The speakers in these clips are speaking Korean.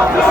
와,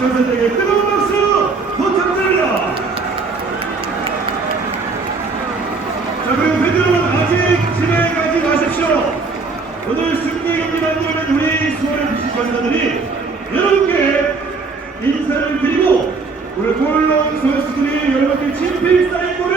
선생님들에게 뜨거운 박수 부탁드립니다. 자, 그리고 팬 여러분, 아직 집에 가지 마십시오. 오늘 승리 경기 만들어낸 우리 수원의 주신 전사들이 여러분께 인사를 드리고, 오늘 골롱 선수들이 여러분께 친필 사인볼을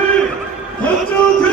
던져드립니다.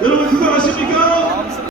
여러분 그거 아십니까?